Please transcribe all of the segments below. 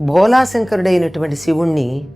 భోలాశంకరుడైనటువంటి శివుణ్ణి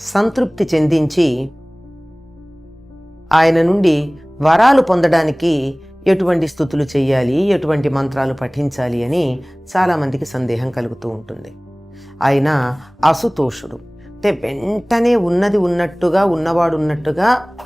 సంతృప్తి చెందించి ఆయన నుండి వరాలు పొందడానికి ఎటువంటి స్థుతులు చేయాలి ఎటువంటి మంత్రాలు పఠించాలి అని చాలామందికి సందేహం కలుగుతూ ఉంటుంది. ఆయన అసుతోషుడు అంటే వెంటనే ఉన్నది ఉన్నట్టుగా ఉన్నవాడు ఉన్నట్టుగా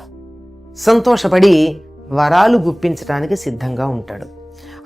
సంతోషపడి వరాలు గుప్పించడానికి సిద్ధంగా ఉంటాడు.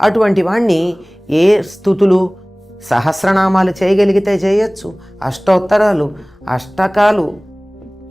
అటువంటి వాణ్ణి ఏ స్థుతులు సహస్రనామాలు చేయగలిగితే చేయొచ్చు అష్టోత్తరాలు అష్టకాలు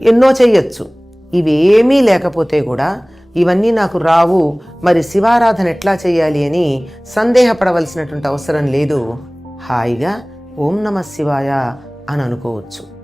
ఎన్నో చేయొచ్చు. ఇవేమీ లేకపోతే కూడా ఇవన్నీ నాకు రావు మరి శివారాధన ఎట్లా చేయాలి అని సందేహపడవలసినటువంటి అవసరం లేదు. హాయిగా ఓం నమ శివాయ అని అనుకోవచ్చు.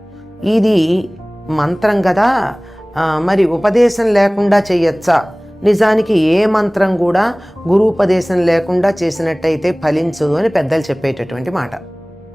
ఇది మంత్రం కదా? మరి ఉపదేశం లేకుండా చేయొచ్చా? నిజానికి ఏ మంత్రం కూడా గురుపదేశం లేకుండా చేసినట్టయితే ఫలించదు అని పెద్దలు చెప్పేటటువంటి మాట.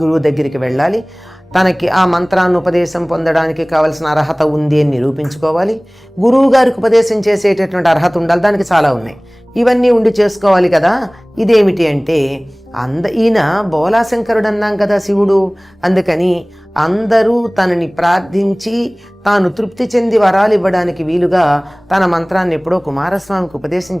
గురువు దగ్గరికి వెళ్ళాలి. తనకి ఆ మంత్రాన్ని ఉపదేశం పొందడానికి కావలసిన అర్హత ఉంది అని నిరూపించుకోవాలి. గురువు గారికి ఉపదేశం చేసేటటువంటి అర్హత ఉండాలి. దానికి చాలా ఉన్నాయి. ఇవన్నీ ఉండి చేసుకోవాలి కదా. ఇదేమిటి అంటే అంద ఈయన బోలాశంకరుడు అన్నాం కదా శివుడు. అందుకని అందరూ తనని ప్రార్థించి తాను తృప్తి చెంది వరాలు ఇవ్వడానికి వీలుగా తన మంత్రాన్ని ఎప్పుడో కుమారస్వామికి ఉపదేశం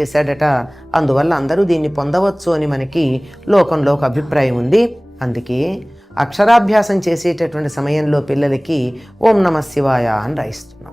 చేశాడట. అందువల్ల అందరూ దీన్ని పొందవచ్చు అని మనకి లోకంలో ఒక అభిప్రాయం ఉంది. అందుకే అక్షరాభ్యాసం చేసేటటువంటి సమయంలో పిల్లలకి ఓం నమ శివాయ అని రాయిస్తున్నాం.